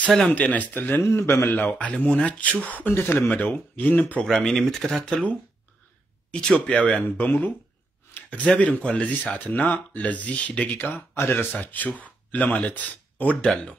ሰላም ጤና ይስጥልን። በመላው ዓለም ሆናችሁ እንደተለመደው ይህንን ፕሮግራሜን የምትከታተሉ ኢትዮጵያውያን በሙሉ እግዚአብሔር እንኳን ለዚህ ሰዓትና ለዚህ ደቂቃ አደረሳችሁ ለማለት እወዳለሁ።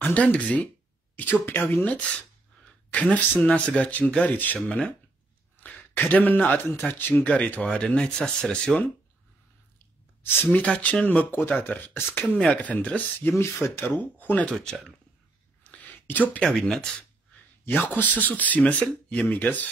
አንዳንድ ጊዜ ኢትዮጵያዊነት ከነፍስና ስጋችን ጋር የተሸመነ ከደምና አጥንታችን ጋር የተዋሃደና የተሳሰረ ሲሆን ስሜታችንን መቆጣጠር እስከሚያቅተን ድረስ የሚፈጠሩ ሁነቶች አሉ። ኢትዮጵያዊነት ያኮሰሱት ሲመስል የሚገዝፍ፣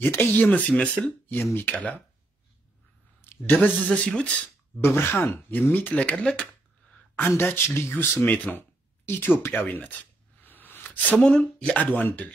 የጠየመ ሲመስል የሚቀላ፣ ደበዘዘ ሲሉት በብርሃን የሚጥለቀለቅ አንዳች ልዩ ስሜት ነው ኢትዮጵያዊነት። ሰሞኑን የአድዋን ድል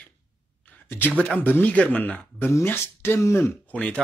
እጅግ በጣም በሚገርምና በሚያስደምም ሁኔታ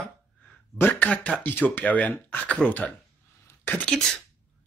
በርካታ ኢትዮጵያውያን አክብረውታል፣ ከጥቂት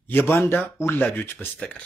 የባንዳ ውላጆች በስተቀር።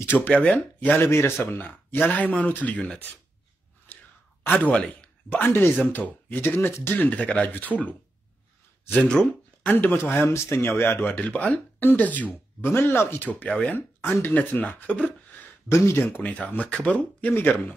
ኢትዮጵያውያን ያለ ብሔረሰብና ያለ ሃይማኖት ልዩነት አድዋ ላይ በአንድ ላይ ዘምተው የጀግነት ድል እንደተቀዳጁት ሁሉ ዘንድሮም 125ኛው የአድዋ ድል በዓል እንደዚሁ በመላው ኢትዮጵያውያን አንድነትና ህብር በሚደንቅ ሁኔታ መከበሩ የሚገርም ነው።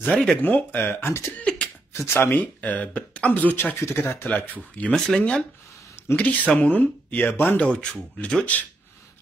ዛሬ ደግሞ አንድ ትልቅ ፍጻሜ በጣም ብዙዎቻችሁ የተከታተላችሁ ይመስለኛል። እንግዲህ ሰሞኑን የባንዳዎቹ ልጆች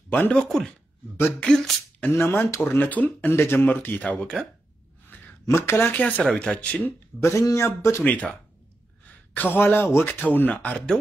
በአንድ በኩል በግልጽ እነማን ጦርነቱን እንደጀመሩት እየታወቀ መከላከያ ሰራዊታችን በተኛበት ሁኔታ ከኋላ ወቅተውና አርደው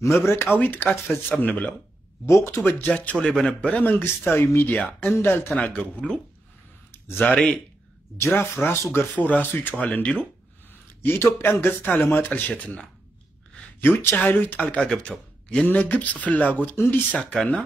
መብረቃዊ ጥቃት ፈጸምን ብለው በወቅቱ በእጃቸው ላይ በነበረ መንግስታዊ ሚዲያ እንዳልተናገሩ ሁሉ ዛሬ ጅራፍ ራሱ ገርፎ ራሱ ይጮኋል እንዲሉ የኢትዮጵያን ገጽታ ለማጠልሸትና የውጭ ኃይሎች ጣልቃ ገብተው የነ ግብፅ ፍላጎት እንዲሳካና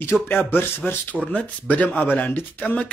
ኢትዮጵያ በርስ በርስ ጦርነት በደም አበላ እንድትጠመቅ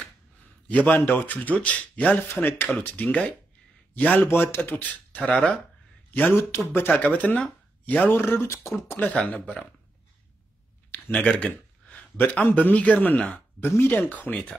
የባንዳዎቹ ልጆች ያልፈነቀሉት ድንጋይ፣ ያልቧጠጡት ተራራ፣ ያልወጡበት አቀበትና ያልወረዱት ቁልቁለት አልነበረም። ነገር ግን በጣም በሚገርምና በሚደንቅ ሁኔታ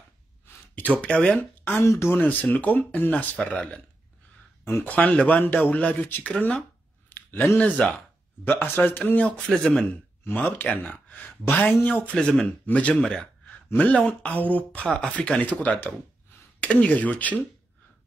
ኢትዮጵያውያን አንድ ሆነን ስንቆም እናስፈራለን። እንኳን ለባንዳ ውላጆች ይቅርና ለነዛ በ19ኛው ክፍለ ዘመን ማብቂያና በ20ኛው ክፍለ ዘመን መጀመሪያ መላውን አውሮፓ አፍሪካን የተቆጣጠሩ ቅኝ ገዢዎችን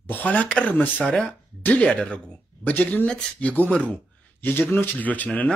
በኋላ ቀር መሳሪያ ድል ያደረጉ በጀግንነት የጎመሩ የጀግኖች ልጆች ነንና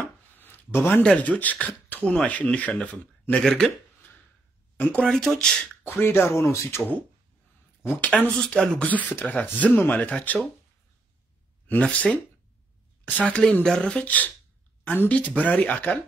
በባንዳ ልጆች ከቶኑ አንሸነፍም። ነገር ግን እንቁራሪቶች ኩሬ ዳር ሆነው ሲጮሁ ውቅያኖስ ውስጥ ያሉ ግዙፍ ፍጥረታት ዝም ማለታቸው ነፍሴን እሳት ላይ እንዳረፈች አንዲት በራሪ አካል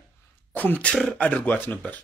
ኩምትር አድርጓት ነበር።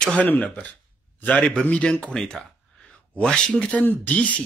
ጮኸንም ነበር። ዛሬ በሚደንቅ ሁኔታ ዋሽንግተን ዲሲ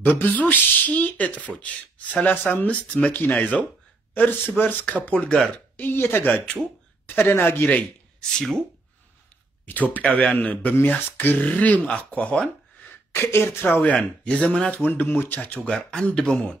በብዙ ሺህ እጥፎች ሰላሳ አምስት መኪና ይዘው እርስ በርስ ከፖል ጋር እየተጋጩ ተደናጊረይ ሲሉ ኢትዮጵያውያን በሚያስገርም አኳኋን ከኤርትራውያን የዘመናት ወንድሞቻቸው ጋር አንድ በመሆን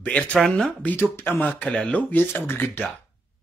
በኤርትራና በኢትዮጵያ መካከል ያለው የጸብ ግድግዳ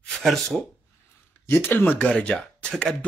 ፈርሶ የጥል መጋረጃ ተቀዶ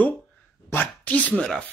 በአዲስ ምዕራፍ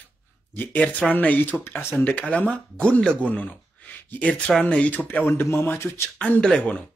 የኤርትራና የኢትዮጵያ ሰንደቅ ዓላማ ጎን ለጎን ነው። የኤርትራና የኢትዮጵያ ወንድማማቾች አንድ ላይ ሆነው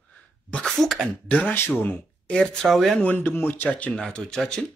በክፉ ቀን ደራሽ የሆኑ ኤርትራውያን ወንድሞቻችንና እህቶቻችን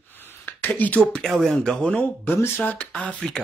ከኢትዮጵያውያን ጋር ሆነው በምስራቅ አፍሪካ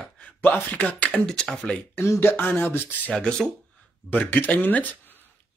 በአፍሪካ ቀንድ ጫፍ ላይ እንደ አናብስት ሲያገሱ በእርግጠኝነት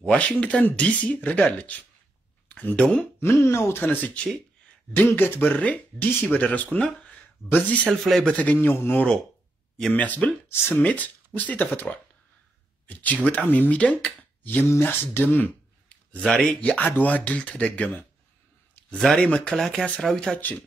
ዋሽንግተን ዲሲ ርዳለች። እንደውም ምን ነው ተነስቼ ድንገት በሬ ዲሲ በደረስኩና በዚህ ሰልፍ ላይ በተገኘው ኖሮ የሚያስብል ስሜት ውስጤ ተፈጥሯል። እጅግ በጣም የሚደንቅ የሚያስደምም ዛሬ የአድዋ ድል ተደገመ። ዛሬ መከላከያ ሰራዊታችን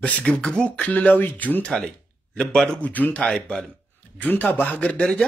በስግብግቡ ክልላዊ ጁንታ ላይ ልብ አድርጉ፣ ጁንታ አይባልም። ጁንታ በሀገር ደረጃ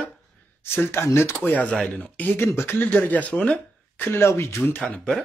ስልጣን ነጥቆ የያዘ ኃይል ነው። ይሄ ግን በክልል ደረጃ ስለሆነ ክልላዊ ጁንታ ነበረ።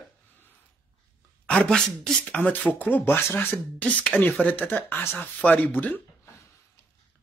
አርባ ስድስት ዓመት ፎክሮ በአስራ ስድስት ቀን የፈረጠጠ አሳፋሪ ቡድን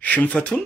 ሽንፈቱን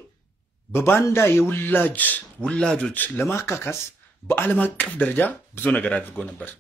በባንዳ የውላጅ ውላጆች ለማካካስ በዓለም አቀፍ ደረጃ ብዙ ነገር አድርጎ ነበር፣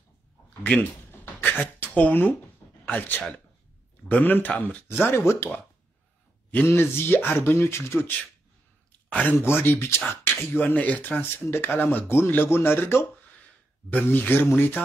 ግን ከቶውኑ አልቻለም። በምንም ተአምር ዛሬ ወጧ የእነዚህ የአርበኞች ልጆች አረንጓዴ፣ ቢጫ፣ ቀይዋና ኤርትራን ሰንደቅ ዓላማ ጎን ለጎን አድርገው በሚገርም ሁኔታ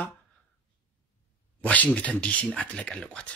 ዋሽንግተን ዲሲን አጥለቀለቋት።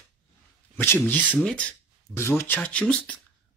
መቼም ይህ ስሜት ብዙዎቻችን ውስጥ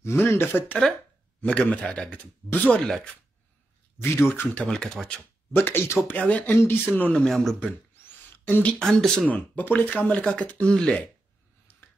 ምን እንደፈጠረ መገመት አያዳግትም። ብዙ አይደላችሁ። ቪዲዮቹን ተመልከቷቸው። በቃ ኢትዮጵያውያን እንዲህ ስንሆን ነው የሚያምርብን። እንዲህ አንድ ስንሆን በፖለቲካ አመለካከት እንለያይ፣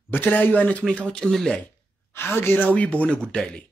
በተለያዩ አይነት ሁኔታዎች እንለያይ። ሀገራዊ በሆነ ጉዳይ ላይ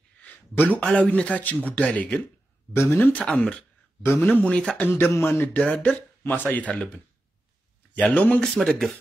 በሉዓላዊነታችን ጉዳይ ላይ ግን በምንም ተአምር በምንም ሁኔታ እንደማንደራደር ማሳየት አለብን። ያለውን መንግስት መደገፍ፣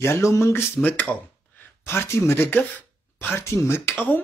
ያለውን መንግስት መቃወም፣ ፓርቲ መደገፍ፣ ፓርቲን መቃወም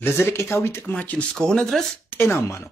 ለዘለቄታዊ ጥቅማችን እስከሆነ ድረስ ጤናማ ነው።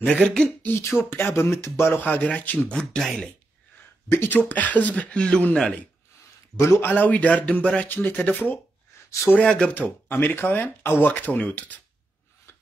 ነገር ግን ኢትዮጵያ በምትባለው ሀገራችን ጉዳይ ላይ በኢትዮጵያ ሕዝብ ህልውና ላይ በሉዓላዊ ዳር ድንበራችን ላይ ተደፍሮ ሶሪያ ገብተው አሜሪካውያን አዋክተው ነው የወጡት።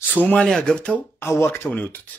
ሶማሊያ ገብተው አዋክተው ነው የወጡት።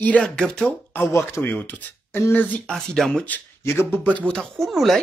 ኢራቅ ገብተው አዋክተው ነው የወጡት። እነዚህ አሲዳሞች የገቡበት ቦታ ሁሉ ላይ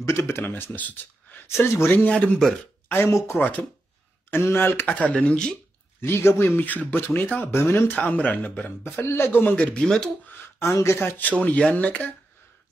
ብጥብጥ ነው የሚያስነሱት። ስለዚህ ወደ እኛ ድንበር አይሞክሯትም፣ እናልቃታለን እንጂ ሊገቡ የሚችሉበት ሁኔታ በምንም ተአምር አልነበረም። በፈለገው መንገድ ቢመጡ አንገታቸውን ያነቀ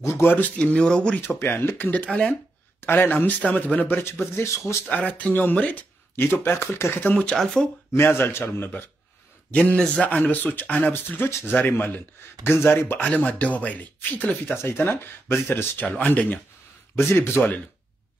ጉድጓድ ውስጥ የሚወረውር ኢትዮጵያውያን ልክ እንደ ጣሊያን ጣሊያን አምስት ዓመት በነበረችበት ጊዜ ሶስት አራተኛው መሬት የኢትዮጵያ ክፍል ከከተሞች አልፈው መያዝ አልቻሉም ነበር። የነዛ አንበሶች አናብስት ልጆች ዛሬም አለን። ግን ዛሬ በዓለም አደባባይ ላይ ፊት ለፊት አሳይተናል። በዚህ ተደስቻለሁ። አንደኛ በዚህ ላይ ብዙ አልልም።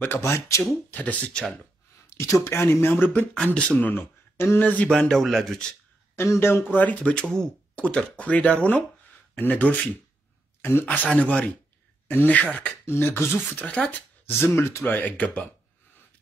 በቃ በአጭሩ ተደስቻለሁ። ኢትዮጵያን የሚያምርብን አንድ ስንሆን ነው። እነዚህ ባንዳ ውላጆች እንደ እንቁራሪት በጮሁ ቁጥር ኩሬዳር ሆነው እነ ዶልፊን፣ እነ አሳ ነባሪ፣ እነ ሻርክ፣ እነ ግዙፍ ፍጥረታት ዝም ልትሉ አይገባም።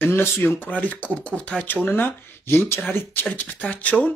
እነሱ የእንቁራሪት ቁርቁርታቸውንና የእንጭራሪት ጭርጭርታቸውን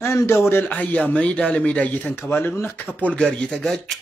እንደ ወደል አህያ ሜዳ ለሜዳ እየተንከባለሉና ከፖል ጋር እየተጋጩ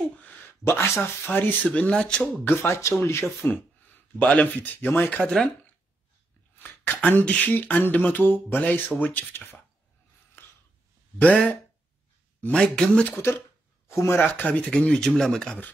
በአሳፋሪ ስብዕናቸው ግፋቸውን ሊሸፍኑ በዓለም ፊት የማይካድራን ከአንድ ሺህ አንድ መቶ በላይ ሰዎች ጭፍጨፋ። በማይገመት ቁጥር ሁመራ አካባቢ የተገኙ የጅምላ መቃብር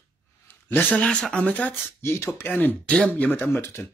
ለሰላሳ ዓመታት የኢትዮጵያንን ደም የመጠመጡትን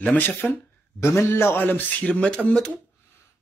ለመሸፈን በመላው ዓለም ሲርመጠመጡ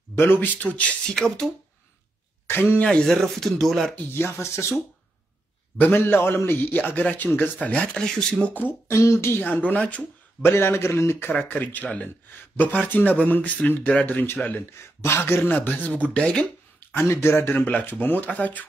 በሎቢስቶች ሲቀብጡ ከኛ የዘረፉትን ዶላር እያፈሰሱ በመላው ዓለም ላይ የአገራችንን ገጽታ ሊያጠለሹ ሲሞክሩ እንዲህ አንድ ሆናችሁ በሌላ ነገር ልንከራከር እንችላለን። በፓርቲና በመንግስት ልንደራደር እንችላለን። በሀገርና በሕዝብ ጉዳይ ግን አንደራደርም ብላችሁ በመውጣታችሁ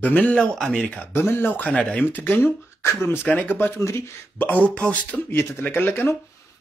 በመላው አሜሪካ፣ በመላው ካናዳ የምትገኙ ክብር ምስጋና ይገባችሁ። እንግዲህ በአውሮፓ ውስጥም እየተጥለቀለቀ ነው።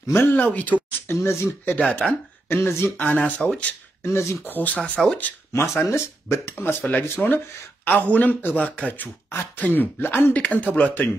መላው ኢትዮጵያ እነዚህን ህዳጣን፣ እነዚህን አናሳዎች፣ እነዚህን ኮሳሳዎች ማሳነስ በጣም አስፈላጊ ስለሆነ አሁንም እባካችሁ አተኙ። ለአንድ ቀን ተብሎ አተኙ።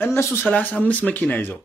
እነሱ ሰላሳ አምስት መኪና ይዘው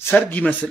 ሰርግ ይመስል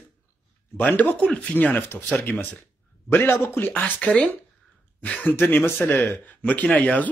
በአንድ በኩል ፊኛ ነፍተው ሰርግ ይመስል በሌላ በኩል የአስከሬን እንትን የመሰለ መኪና እየያዙ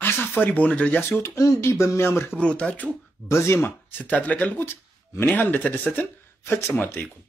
አሳፋሪ በሆነ ደረጃ ሲወጡ እንዲህ በሚያምር ህብሮታችሁ በዜማ ስታጥለቀልቁት ምን ያህል እንደተደሰትን ፈጽሞ አትጠይቁም።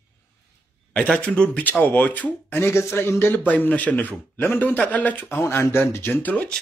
አይታችሁ እንደሆን ቢጫ ወባዎቹ እኔ ገጽ ላይ እንደ ልብ አይምነሸነሹም። ለምን እንደሆን ታውቃላችሁ? አሁን አንዳንድ ጀንትሎች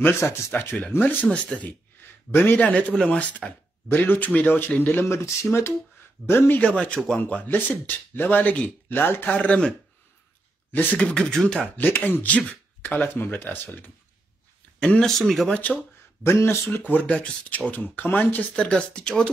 መልስ አትስጣቸው ይላል። መልስ መስጠቴ በሜዳ ነጥብ ለማስጣል በሌሎቹ ሜዳዎች ላይ እንደለመዱት ሲመጡ በሚገባቸው ቋንቋ ለስድ፣ ለባለጌ፣ ላልታረመ፣ ለስግብግብ ጁንታ፣ ለቀን ጅብ ቃላት መምረጥ አያስፈልግም። እነሱ የሚገባቸው በእነሱ ልክ ወርዳችሁ ስትጫወቱ ነው። ከማንቸስተር ጋር ስትጫወቱ፣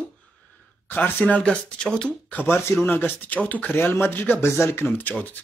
ከአርሴናል ጋር ስትጫወቱ፣ ከባርሴሎና ጋር ስትጫወቱ፣ ከሪያል ማድሪድ ጋር በዛ ልክ ነው የምትጫወቱት።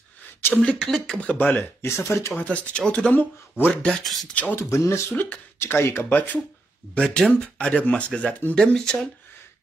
ጭምልቅልቅ ባለ የሰፈር ጨዋታ ስትጫወቱ ደግሞ ወርዳችሁ ስትጫወቱ በእነሱ ልክ ጭቃ እየቀባችሁ በደንብ አደብ ማስገዛት እንደሚቻል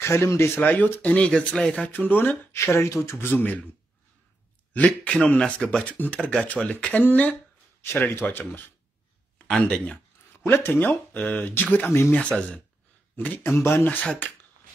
ከልምዴ ስላየሁት እኔ ገጽ ላይ የታችሁ እንደሆነ ሸረሪቶቹ ብዙም የሉ። ልክ ነው የምናስገባችሁ፣ እንጠርጋቸዋለን ከነ ሸረሪቷ ጭምር። አንደኛ። ሁለተኛው እጅግ በጣም የሚያሳዝን እንግዲህ እንባና ሳቅ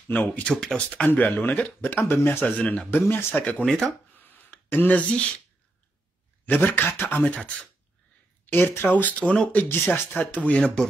ነው ኢትዮጵያ ውስጥ አንዱ ያለው ነገር። በጣም በሚያሳዝንና በሚያሳቀቅ ሁኔታ እነዚህ ለበርካታ ዓመታት ኤርትራ ውስጥ ሆነው እጅ ሲያስታጥቡ የነበሩ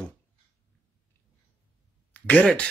ገረድ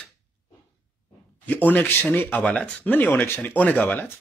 የኦነግ ሸኔ አባላት ምን የኦነግ ሸኔ ኦነግ አባላት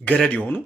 ገረድ የሆኑ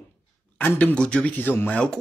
አንድም ጎጆ ቤት ይዘው የማያውቁ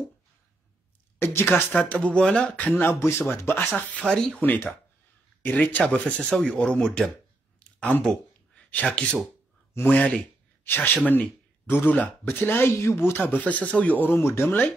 እጅ ካስታጠቡ በኋላ ከነ አቦይ ስብሃት በአሳፋሪ ሁኔታ ኢሬቻ በፈሰሰው የኦሮሞ ደም አምቦ፣ ሻኪሶ፣ ሞያሌ፣ ሻሸመኔ፣ ዶዶላ በተለያዩ ቦታ በፈሰሰው የኦሮሞ ደም ላይ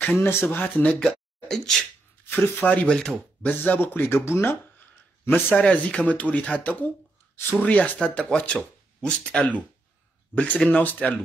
ከነ ስብሃት ነጋ እጅ ፍርፋሪ በልተው በዛ በኩል የገቡና መሳሪያ እዚህ ከመጡ የታጠቁ ሱሪ ያስታጠቋቸው ውስጥ ያሉ ብልጽግና ውስጥ ያሉ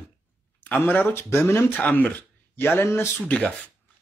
አመራሮች በምንም ተአምር ያለነሱ ድጋፍ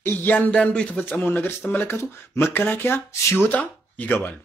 እያንዳንዱ የተፈጸመውን ነገር ስትመለከቱ መከላከያ ሲወጣ ይገባሉ፣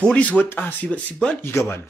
ፖሊስ ወጣ ሲባል ይገባሉ።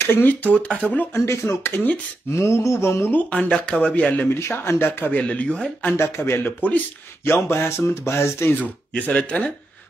ቅኝት ተወጣ ተብሎ እንዴት ነው ቅኝት ሙሉ በሙሉ አንድ አካባቢ ያለ ሚሊሻ፣ አንድ አካባቢ ያለ ልዩ ኃይል፣ አንድ አካባቢ ያለ ፖሊስ ያውም በ28 በ29 ዙር የሰለጠነ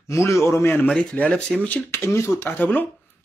ሙሉ የኦሮሚያን መሬት ሊያለብስ የሚችል ቅኝት ወጣ ተብሎ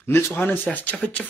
ንጹሐንን ሲያስጨፈጭፉ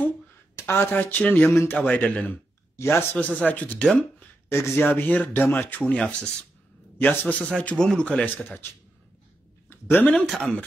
ጣታችንን የምንጠባ አይደለንም። ያስፈሰሳችሁት ደም እግዚአብሔር ደማችሁን ያፍስስ። ያስፈሰሳችሁ በሙሉ ከላይ እስከታች በምንም ተአምር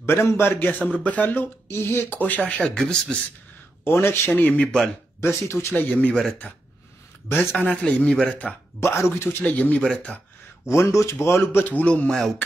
በደንብ አድርጌ ያሰምርበታለሁ። ይሄ ቆሻሻ ግብስብስ ኦነግ ሸኔ የሚባል በሴቶች ላይ የሚበረታ በህፃናት ላይ የሚበረታ በአሮጊቶች ላይ የሚበረታ ወንዶች በዋሉበት ውሎ የማያውቅ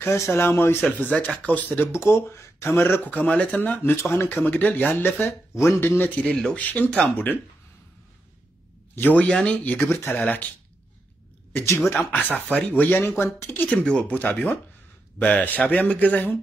ከሰላማዊ ሰልፍ እዛ ጫካ ውስጥ ተደብቆ ተመረኩ ከማለትና ንጹሐንን ከመግደል ያለፈ ወንድነት የሌለው ሽንታም ቡድን የወያኔ የግብር ተላላኪ እጅግ በጣም አሳፋሪ ወያኔ እንኳን ጥቂትም ቦታ ቢሆን በሻቢያ እገዛ ይሁን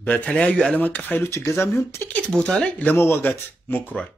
በተለያዩ የዓለም አቀፍ ኃይሎች እገዛ ቢሆን ጥቂት ቦታ ላይ ለመዋጋት ሞክሯል።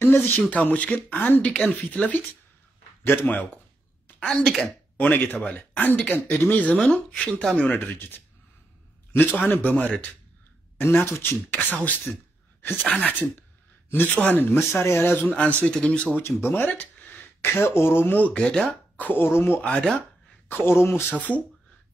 እነዚህ ሽንታሞች ግን አንድ ቀን ፊት ለፊት ገጥሞ ያውቁ አንድ ቀን ኦነግ የተባለ አንድ ቀን እድሜ ዘመኑን ሽንታም የሆነ ድርጅት ንጹሐንን በማረድ እናቶችን፣ ቀሳውስትን፣ ህፃናትን፣ ንጹሐንን መሳሪያ ያልያዙን አንሰው የተገኙ ሰዎችን በማረድ ከኦሮሞ ገዳ፣ ከኦሮሞ አዳ፣ ከኦሮሞ ሰፉ፣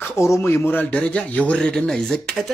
ከኦሮሞ የሞራል ደረጃ የወረደና የዘቀጠ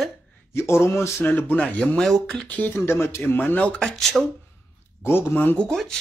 የኦሮሞን ስነ ልቡና የማይወክል ከየት እንደመጡ የማናውቃቸው ጎግ ማንጉጎች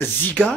እዚህ ጋር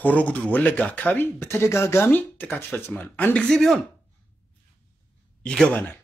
ሆሮ ጉዱር ወለጋ አካባቢ በተደጋጋሚ ጥቃት ይፈጽማሉ። አንድ ጊዜ ቢሆን ይገባናል፣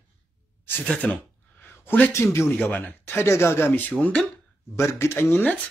ስህተት ነው። ሁለቴም ቢሆን ይገባናል። ተደጋጋሚ ሲሆን ግን በእርግጠኝነት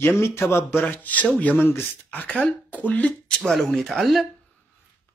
የሚተባበራቸው የመንግስት አካል ቁልጭ ባለ ሁኔታ አለ።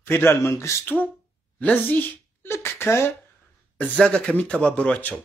ፌዴራል መንግስቱ ለዚህ ልክ ከእዛ ጋር ከሚተባበሯቸው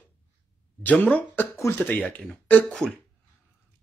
ጀምሮ እኩል ተጠያቂ ነው። እኩል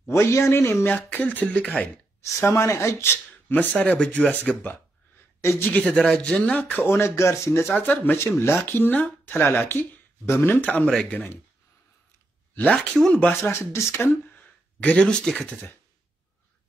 ወያኔን የሚያክል ትልቅ ኃይል ሰማንያ እጅ መሳሪያ በእጁ ያስገባ እጅግ የተደራጀና ከኦነግ ጋር ሲነጻጸር መቼም ላኪና ተላላኪ በምንም ተአምር አይገናኝም። ላኪውን በ16 ቀን ገደል ውስጥ የከተተ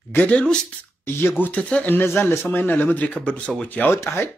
ገደል ውስጥ እየጎተተ እነዛን ለሰማይና ለምድር የከበዱ ሰዎች ያወጣ ኃይል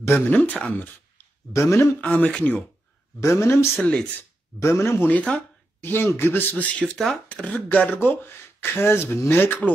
በምንም ተአምር በምንም አመክንዮ በምንም ስሌት በምንም ሁኔታ ይሄን ግብስብስ ሽፍታ ጥርግ አድርጎ ከህዝብ ነቅሎ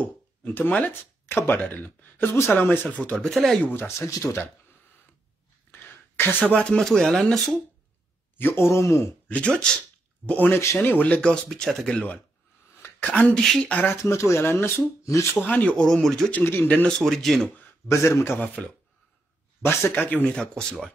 እንትን ማለት ከባድ አይደለም። ህዝቡ ሰላማዊ ሰልፍ ወጥቷል። በተለያዩ ቦታ ሰልችቶታል። ከሰባት መቶ ያላነሱ የኦሮሞ ልጆች በኦነግ ሸኔ ወለጋ ውስጥ ብቻ ተገለዋል። ከአንድ ሺህ አራት መቶ ያላነሱ ንጹሐን የኦሮሞ ልጆች እንግዲህ እንደነሱ ወርጄ ነው በዘር የምከፋፍለው በአሰቃቂ ሁኔታ ቆስለዋል።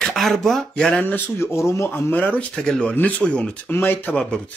ከአርባ ያላነሱ የኦሮሞ አመራሮች ተገለዋል። ንጹህ የሆኑት የማይተባበሩት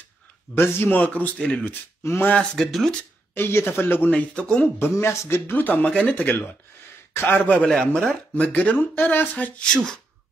በዚህ መዋቅር ውስጥ የሌሉት የማያስገድሉት እየተፈለጉና እየተጠቆሙ በሚያስገድሉት አማካኝነት ተገለዋል። ከአርባ በላይ አመራር መገደሉን እራሳችሁ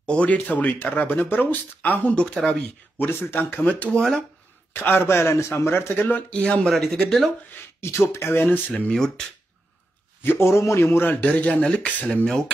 ኦህዴድ ተብሎ ይጠራ በነበረው ውስጥ አሁን ዶክተር አብይ ወደ ስልጣን ከመጡ በኋላ ከአርባ ያላነሰ አመራር ተገድለዋል። ይህ አመራር የተገደለው ኢትዮጵያውያንን ስለሚወድ የኦሮሞን የሞራል ደረጃና ልክ ስለሚያውቅ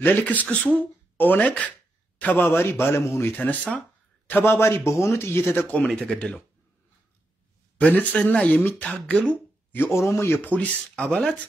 ለልክስክሱ ኦነግ ተባባሪ ባለመሆኑ የተነሳ ተባባሪ በሆኑት እየተጠቆመ ነው የተገደለው። በንጽህና የሚታገሉ የኦሮሞ የፖሊስ አባላት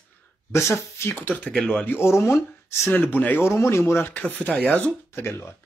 በሰፊ ቁጥር ተገለዋል። የኦሮሞን ስነ ልቡና የኦሮሞን የሞራል ከፍታ የያዙ ተገለዋል።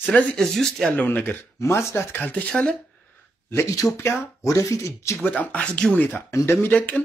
ስለዚህ እዚህ ውስጥ ያለውን ነገር ማጽዳት ካልተቻለ ለኢትዮጵያ ወደፊት እጅግ በጣም አስጊ ሁኔታ እንደሚደቅን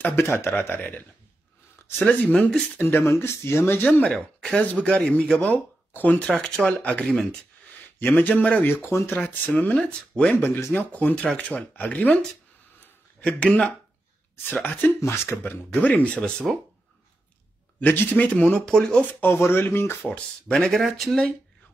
ጠብታ አጠራጣሪ አይደለም። ስለዚህ መንግስት እንደ መንግስት የመጀመሪያው ከህዝብ ጋር የሚገባው contractual agreement የመጀመሪያው የ contract ስምምነት ወይም በእንግሊዝኛው contractual agreement ህግና ስርዓትን ማስከበር ነው። ግብር የሚሰበስበው legitimate monopoly of overwhelming force። በነገራችን ላይ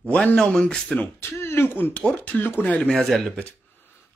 ዋናው መንግስት ነው ትልቁን ጦር ትልቁን ኃይል መያዝ ያለበት።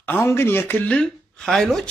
አሁን ግን የክልል ኃይሎች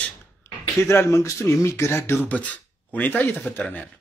ፌዴራል መንግስቱን የሚገዳደሩበት ሁኔታ እየተፈጠረ ነው ያለው።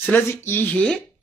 ስለዚህ ይሄ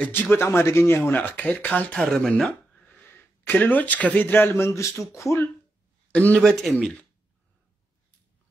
እጅግ በጣም አደገኛ የሆነ አካሄድ ካልታረመና ክልሎች ከፌዴራል መንግስቱ እኩል እንበጥ የሚል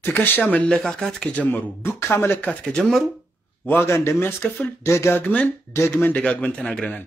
ትከሻ መለካካት ከጀመሩ ዱካ መለካት ከጀመሩ ዋጋ እንደሚያስከፍል ደጋግመን ደግመን ደጋግመን ተናግረናል።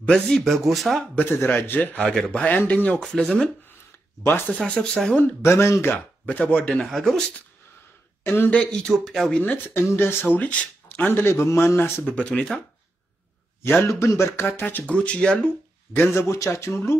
በዚህ በጎሳ በተደራጀ ሀገር በሀያ አንደኛው ክፍለ ዘመን በአስተሳሰብ ሳይሆን በመንጋ በተቧደነ ሀገር ውስጥ እንደ ኢትዮጵያዊነት እንደ ሰው ልጅ አንድ ላይ በማናስብበት ሁኔታ ያሉብን በርካታ ችግሮች እያሉ ገንዘቦቻችን ሁሉ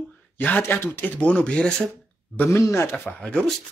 የኃጢአት ውጤት በሆነው ብሔረሰብ በምናጠፋ ሀገር ውስጥ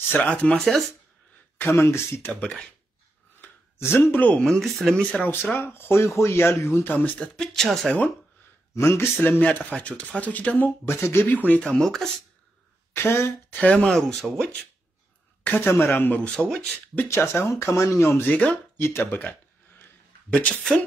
ስርዓት ማስያዝ ከመንግስት ይጠበቃል። ዝም ብሎ መንግስት ለሚሰራው ስራ ሆይ ሆይ ያሉ ይሁንታ መስጠት ብቻ ሳይሆን መንግስት ለሚያጠፋቸው ጥፋቶች ደግሞ በተገቢ ሁኔታ መውቀስ ከተማሩ ሰዎች ከተመራመሩ ሰዎች ብቻ ሳይሆን ከማንኛውም ዜጋ ይጠበቃል። በጭፍን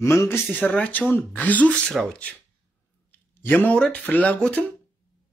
መንግስት የሰራቸውን ግዙፍ ስራዎች የማውረድ ፍላጎትም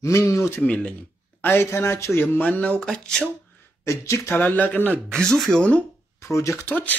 ምኞትም የለኝም። አይተናቸው የማናውቃቸው እጅግ ታላላቅና ግዙፍ የሆኑ ፕሮጀክቶች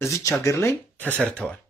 እዚች ሀገር ላይ ተሰርተዋል።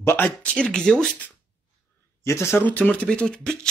በአጭር ጊዜ ውስጥ የተሰሩት ትምህርት ቤቶች ብቻ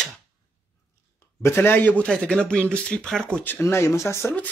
በተለያየ ቦታ የተገነቡ የኢንዱስትሪ ፓርኮች እና የመሳሰሉት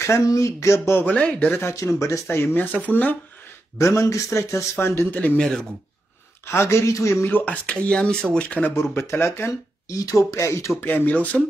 ከሚገባው በላይ ደረታችንን በደስታ የሚያሰፉና በመንግስት ላይ ተስፋ እንድንጥል የሚያደርጉ ሀገሪቱ የሚሉ አስቀያሚ ሰዎች ከነበሩበት ተላቀን ኢትዮጵያ ኢትዮጵያ የሚለው ስም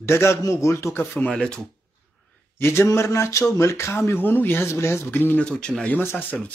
ደጋግሞ ጎልቶ ከፍ ማለቱ የጀመርናቸው መልካም የሆኑ የህዝብ ለህዝብ ግንኙነቶችና የመሳሰሉት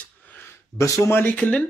በሶማሌ ክልል፣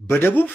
በደቡብ፣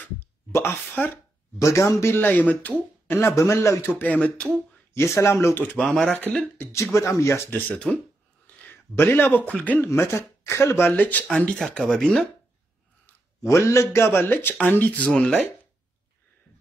በአፋር፣ በጋምቤላ የመጡ እና በመላው ኢትዮጵያ የመጡ የሰላም ለውጦች በአማራ ክልል እጅግ በጣም እያስደሰቱን፣ በሌላ በኩል ግን መተከል ባለች አንዲት አካባቢና ወለጋ ባለች አንዲት ዞን ላይ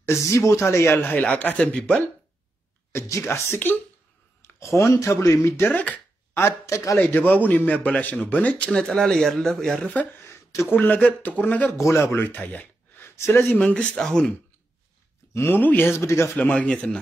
እዚህ ቦታ ላይ ያለ ኃይል አቃተን ቢባል እጅግ አስቂኝ ሆን ተብሎ የሚደረግ አጠቃላይ ድባቡን የሚያበላሽ ነው። በነጭ ነጠላ ላይ ያረፈ ጥቁር ነገር ጥቁር ነገር ጎላ ብሎ ይታያል። ስለዚህ መንግስት አሁንም ሙሉ የህዝብ ድጋፍ ለማግኘትና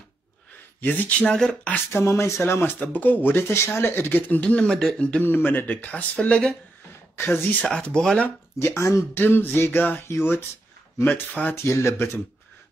የዚችን ሀገር አስተማማኝ ሰላም አስጠብቆ ወደ ተሻለ እድገት እንድንመነደግ ካስፈለገ ከዚህ ሰዓት በኋላ የአንድም ዜጋ ህይወት መጥፋት የለበትም።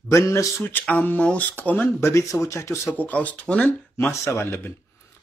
በእነሱ ጫማ ውስጥ ቆመን በቤተሰቦቻቸው ሰቆቃ ውስጥ ሆነን ማሰብ አለብን።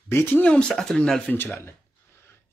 በየትኛውም ሰዓት ልናልፍ እንችላለን።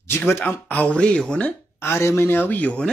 እጅግ በጣም አውሬ የሆነ አረመኔያዊ የሆነ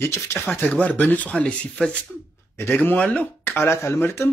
የጭፍጨፋ ተግባር በንጹሐን ላይ ሲፈጽም እደግመዋለሁ፣ ቃላት አልመርጥም።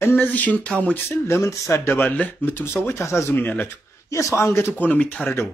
እነዚህ ሽንታሞች ስል ለምን ትሳደባለህ የምትሉ ሰዎች ታሳዝኑኛላችሁ። የሰው አንገት እኮ ነው የሚታረደው።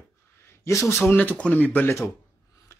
የሰው ሰውነት እኮ ነው የሚበለተው።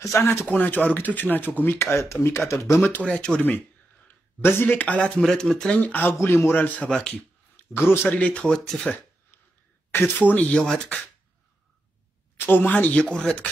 ህፃናት እኮ ናቸው፣ አሮጊቶች ናቸው የሚቃጠሉት በመጦሪያቸው እድሜ። በዚህ ላይ ቃላት ምረጥ የምትለኝ አጉል የሞራል ሰባኪ ግሮሰሪ ላይ ተወትፈህ ክትፎን እየዋጥክ ጾማህን እየቆረጥክ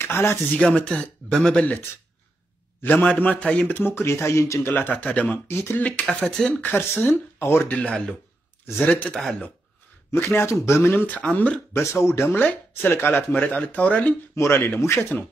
ቃላት እዚህ ጋር መተህ በመበለት ለማድማት ታየን ብትሞክር የታየን ጭንቅላት አታደማም። ይህ ትልቅ ቀፈትህን ከርስህን አወርድልሃለሁ፣ ዘረጥጠሃለሁ። ምክንያቱም በምንም ተአምር በሰው ደም ላይ ስለ ቃላት መረጣ ልታወራልኝ ሞራል የለም። ውሸት ነው።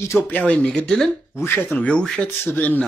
ኢትዮጵያውያን የገደለን ውሸት ነው። የውሸት ስብዕና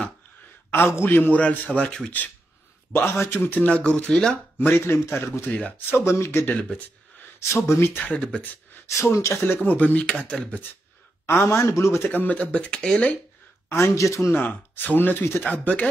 አጉል የሞራል ሰባኪዎች በአፋችሁ የምትናገሩት ሌላ፣ መሬት ላይ የምታደርጉት ሌላ። ሰው በሚገደልበት፣ ሰው በሚታረድበት፣ ሰው እንጨት ለቅሞ በሚቃጠልበት፣ አማን ብሎ በተቀመጠበት ቀይ ላይ አንጀቱና ሰውነቱ የተጣበቀ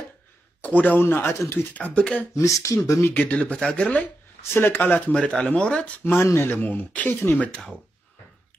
ቆዳውና አጥንቱ የተጣበቀ ምስኪን በሚገደልበት ሀገር ላይ ስለ ቃላት መረጣ ለማውራት ማነህ ለመሆኑ? ከየት ነው የመጣኸው?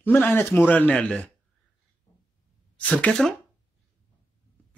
ምን አይነት ሞራል ነው ያለህ? ስብከት ነው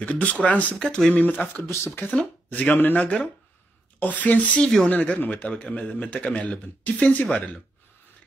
የቅዱስ ቁርአን ስብከት ወይም የመጽሐፍ ቅዱስ ስብከት ነው እዚህ ጋር የምንናገረው? offensive የሆነ ነገር ነው መጠቀም ያለብን፣ defensive አይደለም።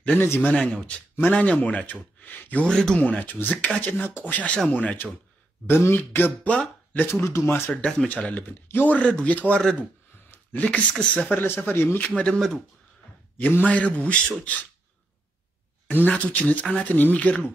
ለእነዚህ መናኛዎች መናኛ መሆናቸውን የወረዱ መሆናቸውን ዝቃጭና ቆሻሻ መሆናቸውን በሚገባ ለትውልዱ ማስረዳት መቻል አለብን። የወረዱ የተዋረዱ ልክስክስ ሰፈር ለሰፈር የሚቅመደመዱ የማይረቡ ውሾች እናቶችን፣ ሕፃናትን የሚገድሉ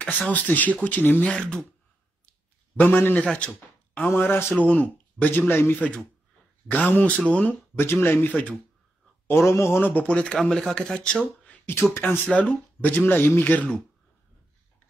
ቀሳውስትን፣ ሼኮችን የሚያርዱ በማንነታቸው አማራ ስለሆኑ በጅምላ የሚፈጁ ጋሞ ስለሆኑ በጅምላ የሚፈጁ ኦሮሞ ሆነው በፖለቲካ አመለካከታቸው ኢትዮጵያን ስላሉ በጅምላ የሚገድሉ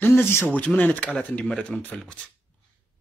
ለእነዚህ ሰዎች ምን አይነት ቃላት እንዲመረጥ ነው የምትፈልጉት?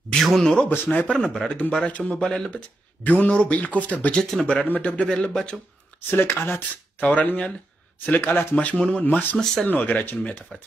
ቢሆን ኖሮ በስናይፐር ነበር አይደል ግንባራቸው መባል ያለበት? ቢሆን ኖሮ በሄሊኮፕተር በጀት ነበር አይደል መደብደብ ያለባቸው? ስለ ቃላት ታወራልኛለህ? ስለ ቃላት ማሽሞንሞን ማስመሰል ነው ሀገራችን የሚያጠፋት።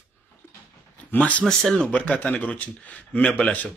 ማስመሰል ነው በርካታ ነገሮችን የሚያበላሸው።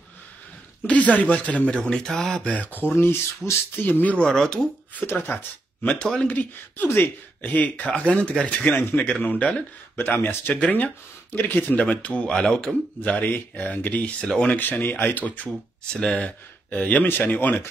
እንግዲህ ዛሬ ባልተለመደ ሁኔታ በኮርኒስ ውስጥ የሚሯሯጡ ፍጥረታት መጥተዋል። እንግዲህ ብዙ ጊዜ ይሄ ከአጋንንት ጋር የተገናኘ ነገር ነው እንዳለን በጣም ያስቸግረኛል። እንግዲህ ከየት እንደመጡ አላውቅም። ዛሬ እንግዲህ ስለ ኦነግ ሸኔ አይጦቹ፣ ስለ የምን ሸኔ ኦነግ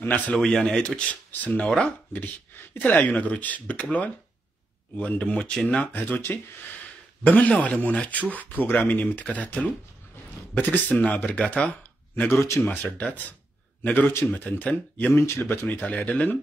እና ስለ ወያኔ አይጦች ስናወራ እንግዲህ የተለያዩ ነገሮች ብቅ ብለዋል። ወንድሞቼና እህቶቼ በመላው ዓለም ሆናችሁ ፕሮግራሜን የምትከታተሉ በትዕግስትና በእርጋታ ነገሮችን ማስረዳት ነገሮችን መተንተን የምንችልበት ሁኔታ ላይ አይደለንም።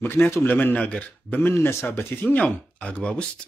ምክንያቱም ለመናገር በምንነሳበት የትኛውም አግባብ ውስጥ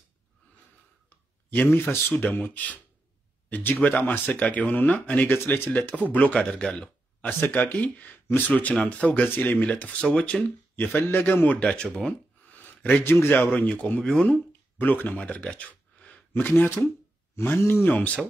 የሚፈሱ ደሞች እጅግ በጣም አሰቃቂ የሆኑና እኔ ገጽ ላይ ሲለጠፉ ብሎክ አደርጋለሁ። አሰቃቂ ምስሎችን አምጥተው ገጽ ላይ የሚለጥፉ ሰዎችን የፈለገ መወዳቸው ቢሆን ረጅም ጊዜ አብረኝ የቆሙ ቢሆኑ ብሎክ ነው ማደርጋቸው። ምክንያቱም ማንኛውም ሰው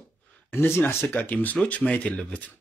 እነዚህን አሰቃቂ ምስሎች ማየት የለበትም።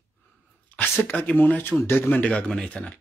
አሰቃቂ መሆናቸውን ደግመን ደጋግመን አይተናል።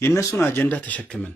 የእነሱን አጀንዳ ተሸክመን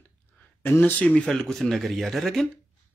እነሱ የሚፈልጉትን ነገር እያደረግን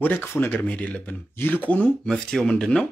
ወደ ክፉ ነገር መሄድ የለብንም። ይልቁኑ መፍትሄው ምንድን ነው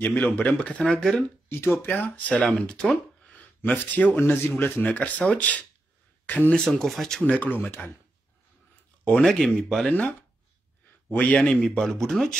የሚለውን በደንብ ከተናገርን ኢትዮጵያ ሰላም እንድትሆን መፍትሄው እነዚህን ሁለት ነቀርሳዎች ከነሰንኮፋቸው ነቅሎ መጣል ኦነግ የሚባልና ወያኔ የሚባሉ ቡድኖች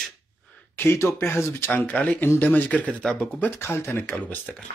ከኢትዮጵያ ሕዝብ ጫንቃ ላይ እንደ መዥገር ከተጣበቁበት ካልተነቀሉ በስተቀር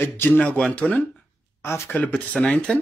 እጅና ጓንት አፍ ከልብ ተሰናኝተን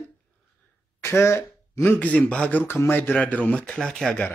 ከምንጊዜም በሀገሩ ከማይደራደረው መከላከያ ጋር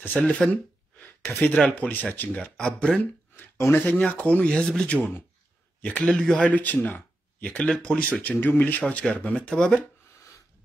ተሰልፈን ከፌዴራል ፖሊሳችን ጋር አብረን እውነተኛ ከሆኑ የህዝብ ልጅ የሆኑ የክልል ልዩ ኃይሎችና የክልል ፖሊሶች እንዲሁም ሚሊሻዎች ጋር በመተባበር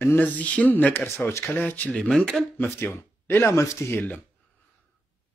እነዚህን ነቀርሳዎች ከላያችን ላይ መንቀል መፍትሄው ነው። ሌላ መፍትሄ የለም።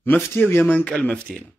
መፍትሄው የመንቀል መፍትሄ ነው።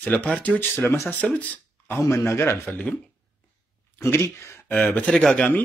ስለ ፓርቲዎች ስለመሳሰሉት አሁን መናገር አልፈልግም። እንግዲህ በተደጋጋሚ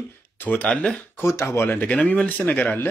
ትወጣለህ። ከወጣህ በኋላ እንደገና የሚመልስ ነገር አለ።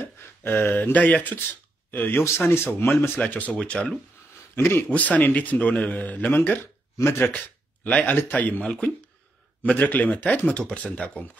እንዳያችሁት የውሳኔ ሰው ማልመስላቸው ሰዎች አሉ። እንግዲህ ውሳኔ እንዴት እንደሆነ ለመንገር መድረክ ላይ አልታይም አልኩኝ። መድረክ ላይ መታየት መቶ percent አቆምኩ።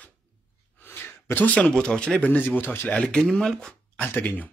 በተወሰኑ ቦታዎች ላይ በእነዚህ ቦታዎች ላይ አልገኝም አልኩ፣ አልተገኘውም።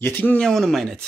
የትኛውንም አይነት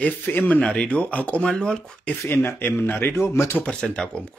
ኤፍኤም እና ሬዲዮ አቆማለሁ አልኩ፣ ኤፍኤም እና ሬዲዮ መቶ percent አቆምኩ።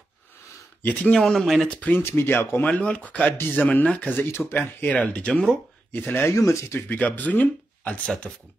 የትኛውንም አይነት print media አቆማለሁ አልኩ። ከአዲስ ዘመንና ከዘ ኢትዮጵያን ሄራልድ ጀምሮ የተለያዩ መጽሔቶች ቢጋብዙኝም አልተሳተፍኩም።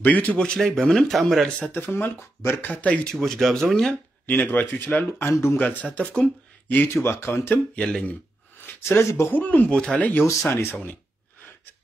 በዩቲዩቦች ላይ በምንም ተአምር አልሳተፍም አልኩ። በርካታ ዩቲዩቦች ጋብዘውኛል፣ ሊነግሯችሁ ይችላሉ። አንዱም ጋር አልተሳተፍኩም። የዩቲዩብ account ም የለኝም። ስለዚህ በሁሉም ቦታ ላይ የውሳኔ ሰው ነኝ።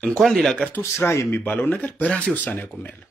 እንኳን ሌላ ቀርቶ ስራ የሚባለውን ነገር በራሴ ውሳኔ አቁሜያለሁ።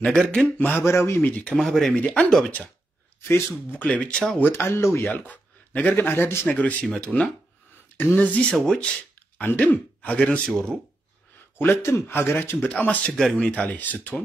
ነገር ግን ማህበራዊ ሚዲያ ከማህበራዊ ሚዲያ አንዷ ብቻ ፌስቡክ ላይ ብቻ ወጣለው እያልኩ ነገር ግን አዳዲስ ነገሮች ሲመጡና እነዚህ ሰዎች አንድም ሀገርን ሲወሩ፣ ሁለትም ሀገራችን በጣም አስቸጋሪ ሁኔታ ላይ ስትሆን፣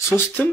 ሶስትም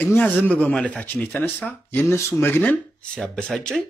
እኛ ዝም በማለታችን የተነሳ የእነሱ መግነን ሲያበሳጨኝ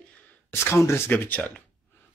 እስካሁን ድረስ ገብቻለሁ።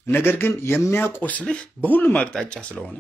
ነገር ግን የሚያቆስልህ በሁሉም አቅጣጫ ስለሆነ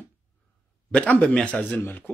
በጣም በሚያሳዝን መልኩ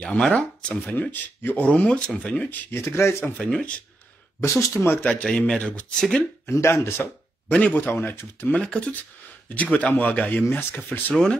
የአማራ ጽንፈኞች፣ የኦሮሞ ጽንፈኞች፣ የትግራይ ጽንፈኞች በሶስቱም አቅጣጫ የሚያደርጉት ትግል እንደ አንድ ሰው በእኔ ቦታ ሆናችሁ ብትመለከቱት እጅግ በጣም ዋጋ የሚያስከፍል ስለሆነ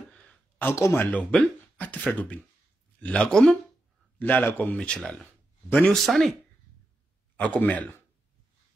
አቆማለሁ ብል አትፍረዱብኝ። ላቆምም ላላቆምም እችላለሁ። በእኔ ውሳኔ አቁሜያለሁ።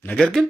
ነገር ግን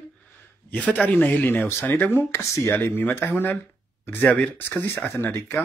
የፈጣሪና የህሊና ውሳኔ ደግሞ ቀስ እያለ የሚመጣ ይሆናል። እግዚአብሔር እስከዚህ ሰዓትና ደቂቃ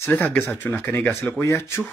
ስለታገሳችሁና ከኔ ጋር ስለቆያችሁ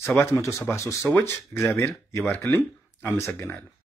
773 ሰዎች እግዚአብሔር ይባርክልኝ። አመሰግናለሁ።